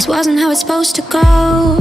This wasn't how it's supposed to go.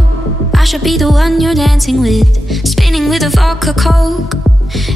I should be the one you're dancing with, spinning with a vodka coke.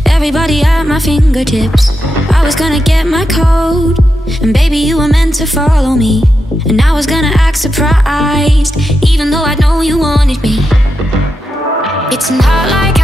Everybody at my fingertips. I was gonna get my code, and baby, you were meant to follow me. And I was gonna act surprised, even though I know you wanted me. It's not like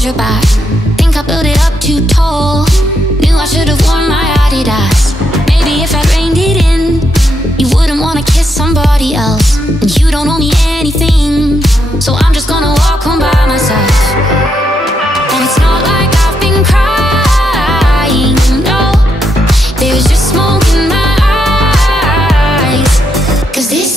composure back. Think I built it up too tall. Knew I should have worn my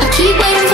I keep waiting